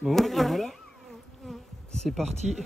Bon, et voilà. C'est parti.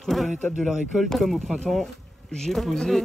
Première étape de la récolte, comme au printemps, j'ai posé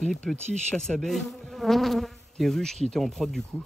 les petits chasse-abeilles des ruches qui étaient en prod du coup.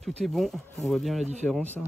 Tout est bon, on voit bien la différence. Hein.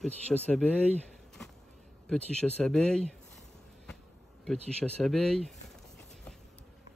Petit chasse-abeille, petit chasse-abeille, petit chasse-abeille,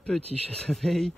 petit chasse-abeille,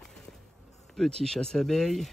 petit chasse-abeille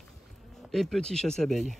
et petit chasse-abeille.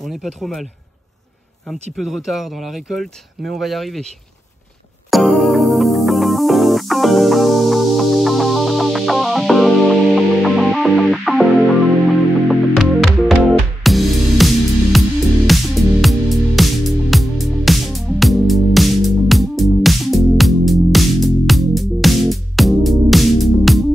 On n'est pas trop mal. Un petit peu de retard dans la récolte, mais on va y arriver.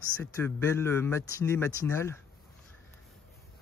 Cette belle matinée matinale,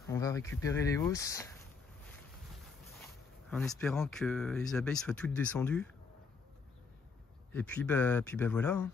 on va récupérer les hausses en espérant que les abeilles soient toutes descendues. Et puis bah, puis bah voilà, hein.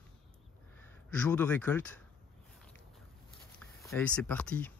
jour de récolte. Allez, c'est parti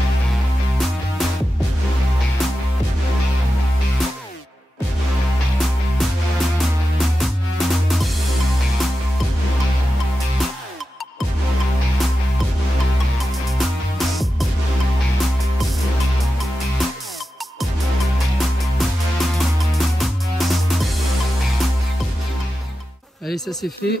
ça c'est fait.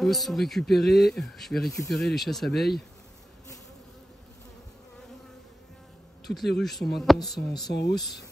Les hausses sont récupérées. Je vais récupérer les chasses abeilles. Toutes les ruches sont maintenant sans, sans hausse.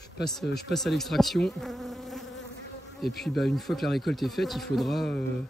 Je passe, je passe à l'extraction. Et puis bah, une fois que la récolte est faite, il faudra euh,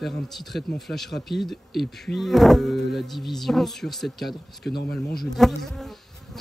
faire un petit traitement flash rapide et puis euh, la division sur 7 cadres. Parce que normalement je divise.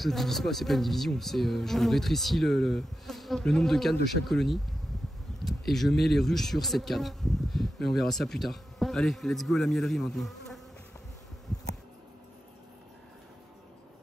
Je divise pas, c'est pas une division, euh, je rétrécis le nombre de cannes de chaque colonie et je mets les ruches sur cette cadre. Mais on verra ça plus tard. Allez, let's go à la miellerie maintenant.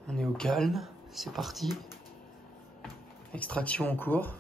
On est au calme, c'est parti. Extraction en cours.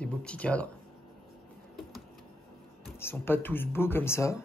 Des beaux petits cadres. Ils sont pas tous beaux comme ça.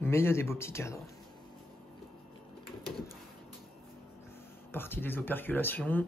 Mais il y a des beaux petits cadres. Partie des operculations.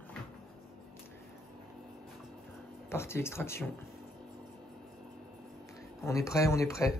Partie extraction. On est prêt, on est prêt.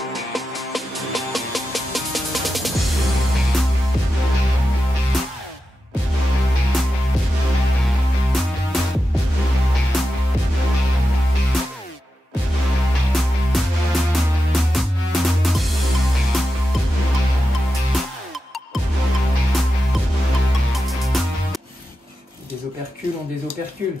Opercules ont des opercules.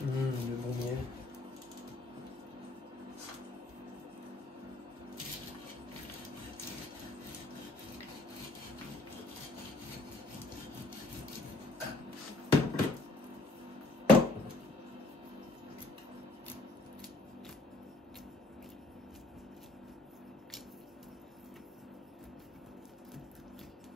Mmh, le bon miel.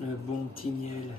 Le bon petit miel.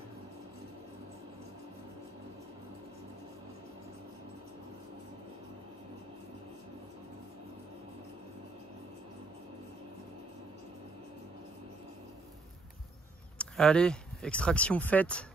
Allez, extraction faite.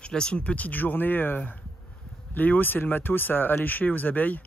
Je laisse une petite journée euh, Léo, c'est le matos à, lécher aux abeilles.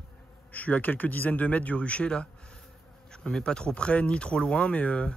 Je suis à quelques dizaines de mètres du rucher là. Je me mets pas trop près ni trop loin, mais euh,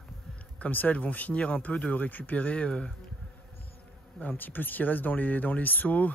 comme ça elles vont finir un peu de récupérer euh, un petit peu ce qui reste dans les, dans seaux,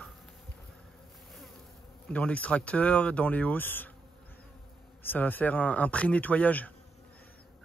dans l'extracteur, dans les hausses. Ça va faire un, pré-nettoyage.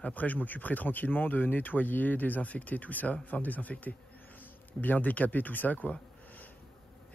Après, je m'occuperai tranquillement de nettoyer, désinfecter tout ça. Enfin, désinfecter. Bien décaper tout ça, quoi.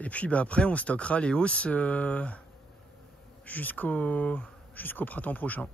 Et puis, bah, après, on stockera les hausses euh, jusqu'au printemps prochain.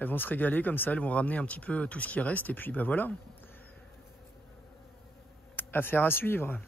Elles vont se régaler comme ça, elles vont ramener un petit peu tout ce qui reste. Et puis, bah voilà. Affaire à suivre.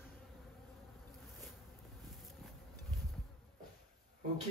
Ok,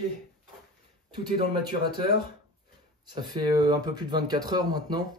tout est dans le maturateur. Ça fait euh, un peu plus de 24 heures maintenant.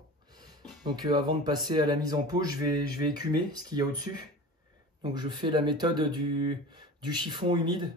Donc euh, avant de passer à la mise en pot, je vais, je vais écumer ce qu'il y a au-dessus. Donc je fais la méthode du, chiffon humide.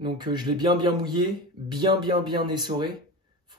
Donc euh, je l'ai bien bien mouillé, bien bien bien essoré.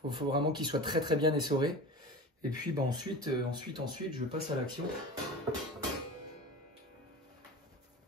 Il faut, vraiment qu'il soit très très bien essoré. Et puis bah, ensuite, ensuite, ensuite, je passe à l'action.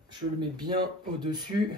Je le mets bien au-dessus.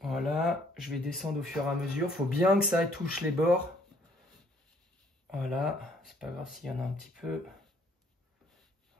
Voilà, je vais descendre au fur et à mesure. Il faut bien que ça touche les bords. Voilà, c'est pas grave s'il y en a un petit peu.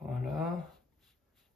Voilà.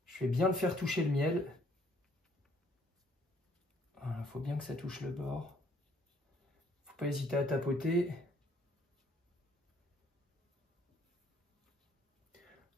Je vais bien le faire toucher le miel. il faut bien que ça touche le bord. Pas hésiter à tapoter.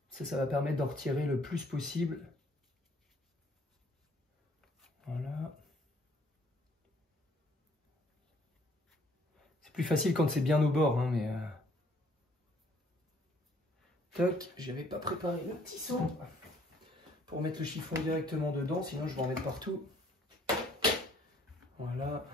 Ça, ça va permettre d'en retirer le plus possible. Voilà. plus facile quand c'est bien au bord, hein, mais... Euh... Toc, j'avais pas préparé le petit seau pour mettre le chiffon directement dedans, sinon je vais en mettre partout. Voilà.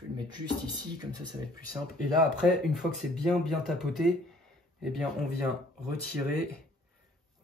Je vais le mettre juste ici, comme ça, ça va être plus simple. Et là, après, une fois que c'est bien, bien tapoté, eh bien, on vient retirer.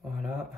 Voilà.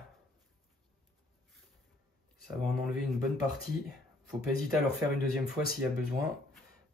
Ça va en enlever une bonne partie. Faut pas hésiter à le refaire une deuxième fois s'il y a besoin.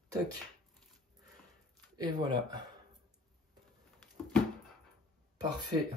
Toc. Et voilà. Parfait.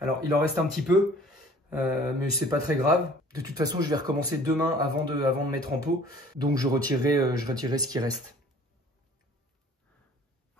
Alors, il en reste un petit peu, euh, mais c'est pas très grave. De toute façon, je vais recommencer demain avant de, mettre en pot. Donc, je retirerai, euh, je retirerai ce qui reste.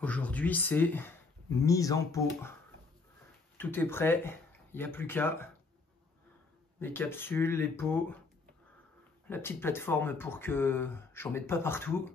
Aujourd'hui, c'est mise en pot. Tout est prêt. Il n'y a plus qu'à. Les capsules, les pots, la petite plateforme pour que j'en mette pas partout.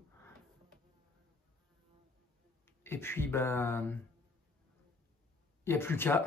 Et puis, bah, il n'y a plus qu'à.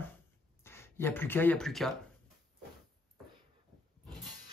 Il n'y a plus qu'à, il n'y a plus qu'à.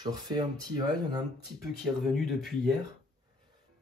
Je refais un petit, il y en a un petit peu qui est revenu depuis hier.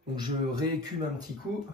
Donc je réécume un petit coup.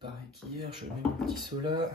Pareil qu'hier, je mets mon petit là,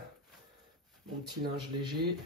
mon petit linge léger,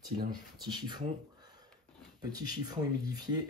petit linge, petit chiffon, petit chiffon humidifié.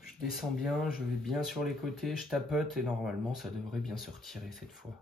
Je descends bien, je vais bien sur les côtés, je tapote et normalement ça devrait bien se retirer cette fois.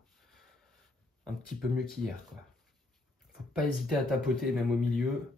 Un petit peu mieux qu'hier quoi. Faut pas hésiter à tapoter même au milieu.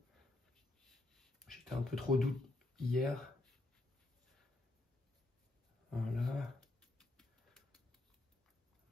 J'étais un peu trop doux hier. Voilà.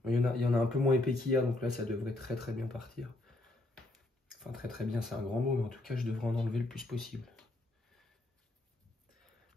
Il y, en a, il y en a un peu moins épais qu'hier, donc là ça devrait très très bien partir. Enfin très très bien c'est un grand mot, mais en tout cas je devrais en enlever le plus possible.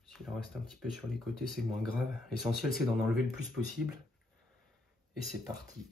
S'il en reste un petit peu sur les côtés, c'est moins grave. L'essentiel, c'est d'en enlever le plus possible. Et c'est parti.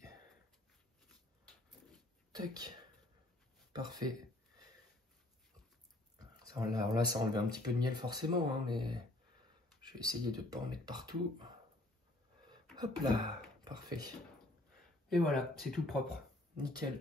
Tac. Parfait. Alors là, ça enlevé un petit peu de miel forcément, hein, mais je vais essayer de ne pas en mettre partout. Hop là, parfait. Et voilà, c'est tout propre. Nickel.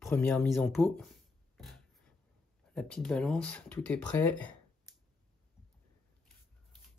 Première mise en pot la petite balance, tout est prêt.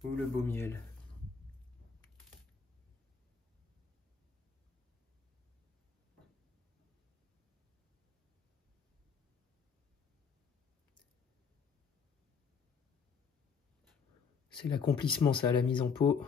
Ou le beau miel? C'est l'accomplissement ça, la mise en pot.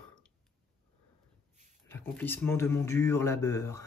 L'accomplissement de mon dur labeur.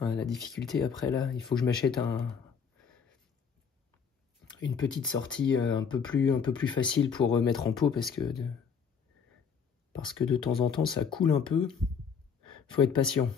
la difficulté après là, il faut que je m'achète un, une petite sortie euh, un peu plus, un peu plus facile pour mettre en pot parce que, de, parce que de temps en temps ça coule un peu. Il faut être patient.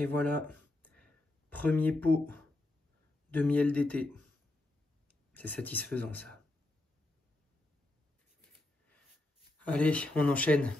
Et voilà, premier pot de miel d'été. C'est satisfaisant ça. Allez, on enchaîne.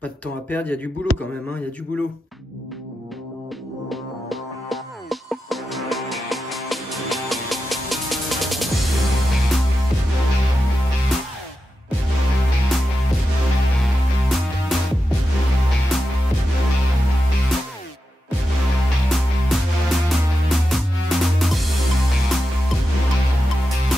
Pas de temps à perdre, il y a du boulot quand même, hein, il y a du boulot.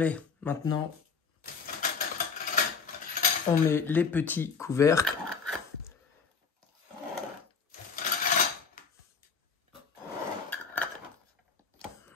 Allez, maintenant, on met les petits couvercles.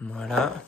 Voilà.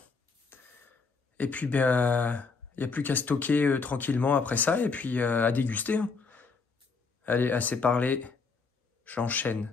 Et puis, ben, il n'y a plus qu'à stocker euh, tranquillement après ça et puis euh, à déguster. Hein. Allez, assez parlé, j'enchaîne.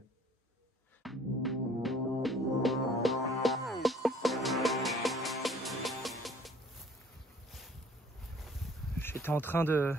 J'étais en train de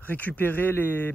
récupérer les,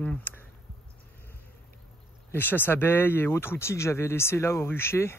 les chasses abeilles et autres outils que j'avais laissés là au rucher.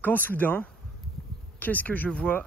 Quand soudain, qu'est-ce que je vois?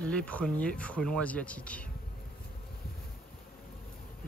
Les premiers frelons asiatiques.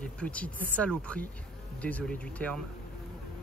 Les petites saloperies, désolé du terme,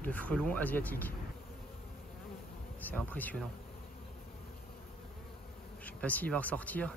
de frelons asiatiques. C'est impressionnant. Sais pas s'il va ressortir.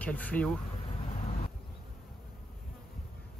Quel fléau.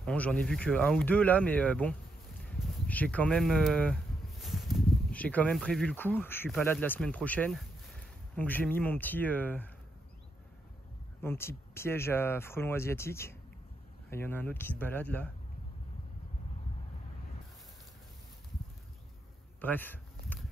Bon, j'en ai vu que un ou deux là, mais euh, bon, j'ai quand même, euh, j'ai quand même prévu le coup. Je suis pas là de la semaine prochaine, donc j'ai mis mon petit, euh, mon petit piège à frelons asiatiques. Il y en a un autre qui se balade là. Bref,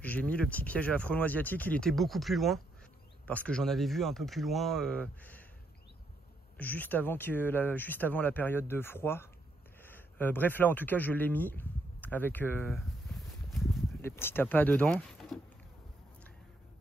j'ai mis le petit piège à frelons asiatiques. Il était beaucoup plus loin parce que j'en avais vu un peu plus loin euh, juste, avant que la, juste avant la période de froid. Euh, bref, là en tout cas, je l'ai mis avec euh, les petits tapas dedans.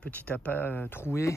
Petits tapas troués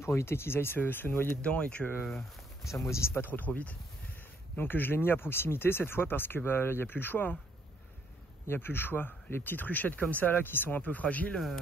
pour éviter qu'ils aillent se, noyer dedans et que ça moisisse pas trop trop vite. Donc je l'ai mis à proximité cette fois parce que bah, il n'y a plus le choix. Hein il n'y a plus le choix. Les petites ruchettes comme ça là qui sont un peu fragiles, euh,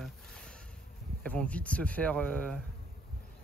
elles vont vite se faire, euh,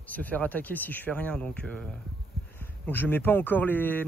se faire attaquer si je fais rien. Donc, euh, donc je mets pas encore les,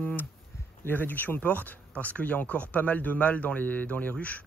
les réductions de portes parce qu'il y a encore pas mal de mâles dans les, dans les ruches.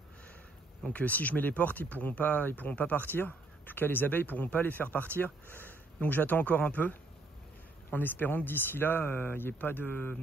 Donc si je mets les portes, ils pourront pas, ils pourront pas partir. En tout cas, les abeilles pourront pas les faire partir. Donc j'attends encore un peu en espérant que d'ici là, il n'y ait pas de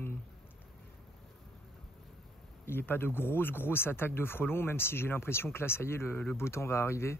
il n'y ait pas de grosses, grosses attaques de frelons, même si j'ai l'impression que là, ça y est, le, beau temps va arriver.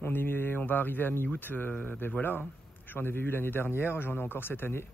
On, va arriver à mi-août, euh, ben voilà, hein. j'en avais eu l'année dernière, j'en ai encore cette année.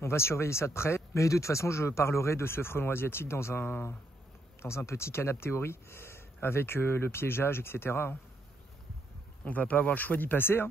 On va surveiller ça de près. Mais de toute façon, je parlerai de ce frelon asiatique dans un, dans un petit canap théorie, avec euh, le piégeage, etc. Hein. On va pas avoir le choix d'y passer. Hein.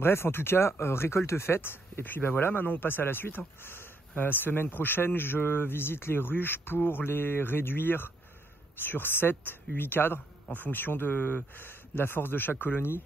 Bref, en tout cas, euh, récolte faite. Et puis ben voilà, maintenant on passe à la suite. La semaine prochaine, je visite les ruches pour les réduire sur 7-8 cadres en fonction de, la force de chaque colonie.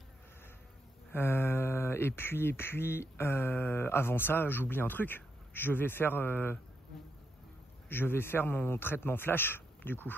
Euh, et puis, et puis euh, avant ça, j'oublie un truc. Je vais faire, euh, je vais faire mon traitement flash du coup.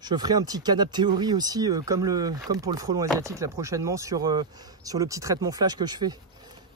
Je ferai un petit canap théorie aussi, comme, le, comme pour le frelon asiatique, là prochainement sur, sur le petit traitement flash que je fais.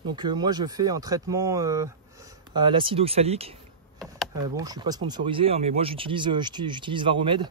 Donc moi, je fais un traitement l'acide oxalique. Euh, bon, je suis pas sponsorisé, hein, mais moi j'utilise euh, j'utilise Varomed.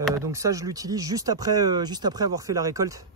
Euh, donc ça, je l'utilise juste après juste après avoir fait la récolte.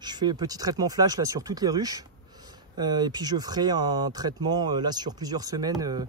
Je fais petit traitement flash là sur toutes les ruches. et puis je ferai un traitement là sur plusieurs semaines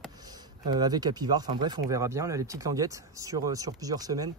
avec Apivar. Enfin bref, on verra bien là les petites languettes sur, plusieurs semaines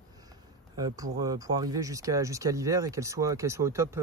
pour, pour arriver jusqu'à l'hiver et qu'elles soient, qu'elles soient au top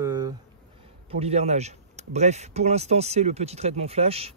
pour l'hivernage. Bref, pour l'instant, c'est le petit traitement flash.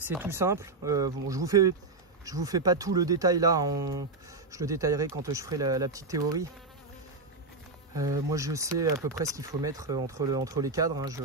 C'est tout simple. Euh, bon, je vous fais, je vous fais pas tout le détail là. je le détaillerai quand je ferai la, petite théorie. Euh, moi, je sais à peu près ce qu'il faut mettre entre, le, entre les cadres. Hein. Je...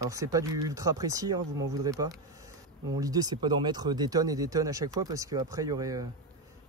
Alors, c'est pas du ultra précis, hein, vous m'en voudrez pas. Bon, L'idée, c'est pas d'en mettre des tonnes et des tonnes à chaque fois parce qu'après, il y aurait,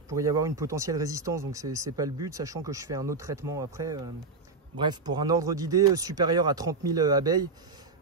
pourrait y avoir une potentielle résistance. Donc, c'est pas le but, sachant que je fais un autre traitement après. Bref, pour un ordre d'idée supérieur à 30 000 abeilles,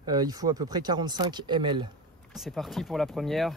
euh, il faut à peu près 45 ml. C'est parti pour la première.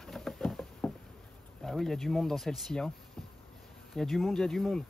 Ah oui, il y a du monde dans celle-ci. Hein. Il y a du monde, il y a du monde.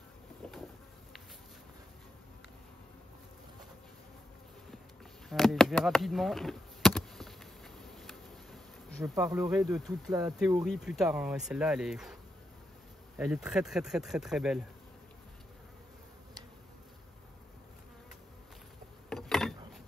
Allez, je vais rapidement. Je parlerai de toute la théorie plus tard. Hein. Celle-là, elle est, elle est très très très très très belle.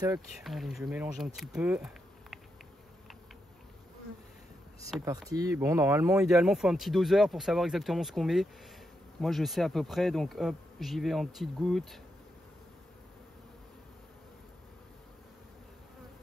allez, je mélange un petit peu. C'est parti. Bon, normalement, idéalement, il faut un petit doseur pour savoir exactement ce qu'on met. Moi, je sais à peu près, donc hop, j'y vais en petites gouttes.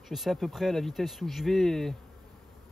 Je sais à peu près à la vitesse où je vais,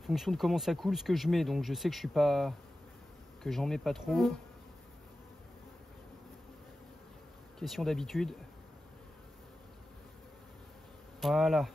en fonction de comment ça coule, ce que je mets. Donc, je sais que je suis pas, que j'en mets pas trop. Question d'habitude. Voilà.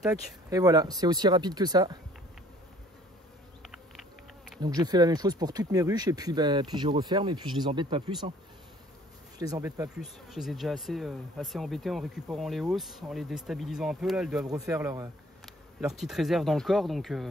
Tac, et voilà, c'est aussi rapide que ça. Donc je fais la même chose pour toutes mes ruches et puis, bah, puis je referme et puis je les embête pas plus. Hein. Je les embête pas plus. Je les ai déjà assez, euh, assez embêtés en récupérant les hausses, en les déstabilisant un peu. Là, elles doivent refaire leur, euh, leur petite réserve dans le corps, donc euh,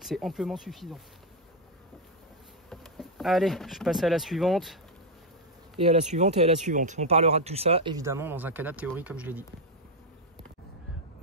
c'est amplement suffisant. Allez, je passe à la suivante et à la suivante et à la suivante. On parlera de tout ça évidemment dans un canap théorie comme je l'ai dit.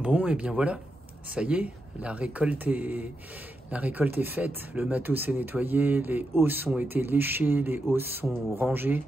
Bon et bien voilà, ça y est, la récolte est, faite, le matos est nettoyé, les hausses ont été léchées, les hausses sont rangées.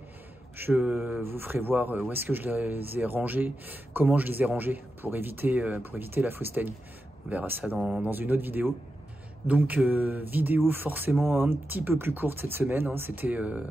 Je vous ferai voir où est-ce que je les ai rangées, comment je les ai rangées pour éviter, euh, pour éviter la fausse teigne. On verra ça dans, une autre vidéo. Donc euh, vidéo forcément un petit peu plus courte cette semaine, hein. c'était euh,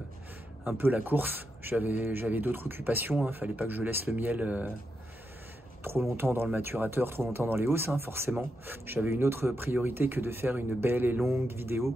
un peu la course. J'avais d'autres occupations, il hein. fallait pas que je laisse le miel euh, trop longtemps dans le maturateur, trop longtemps dans les hausses, hein, forcément. J'avais une autre priorité que de faire une belle et longue vidéo.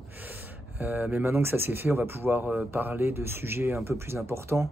Euh, mais maintenant que ça s'est fait, on va pouvoir euh, parler de sujets un peu plus importants,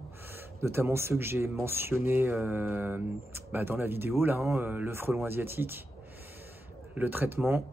notamment ceux que j'ai mentionnés bah, dans la vidéo, là, hein, le frelon asiatique, le traitement,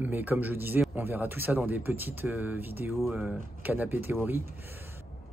mais comme je disais, on verra tout ça dans des petites vidéos canapé théorie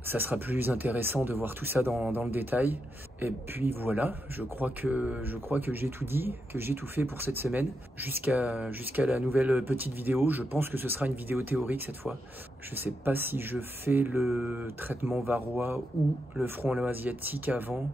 ça sera plus intéressant de voir tout ça dans, le détail. Et puis voilà, je crois que, je crois que j'ai tout dit, que j'ai tout fait pour cette semaine. Jusqu'à la nouvelle petite vidéo, je pense que ce sera une vidéo théorique cette fois. Je sais pas si je fais le traitement varrois ou le front asiatique avant.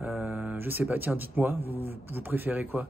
Euh, je sais pas, tiens, dites-moi, vous, vous préférez quoi?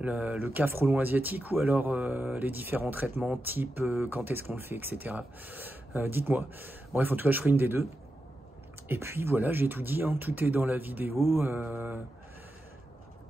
Le, le, cas frelon asiatique ou alors euh, les différents traitements, type euh, quand est-ce qu'on le fait, etc. Euh, dites-moi. Bref, en tout cas, je ferai une des deux. Et puis voilà, j'ai tout dit, hein. tout est dans la vidéo. Euh,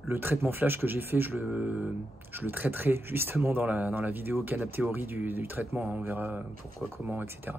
le traitement flash que j'ai fait, je le, traiterai justement dans la, dans la vidéo Canap Théorie du, traitement. Hein. on verra pourquoi, comment, etc.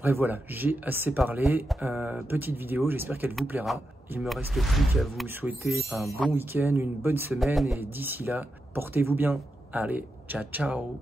Bref, voilà, j'ai assez parlé. Euh, petite vidéo, j'espère qu'elle vous plaira. Il me reste plus qu'à vous souhaiter un bon week-end, une bonne semaine. Et d'ici là, portez-vous bien. Allez, ciao, ciao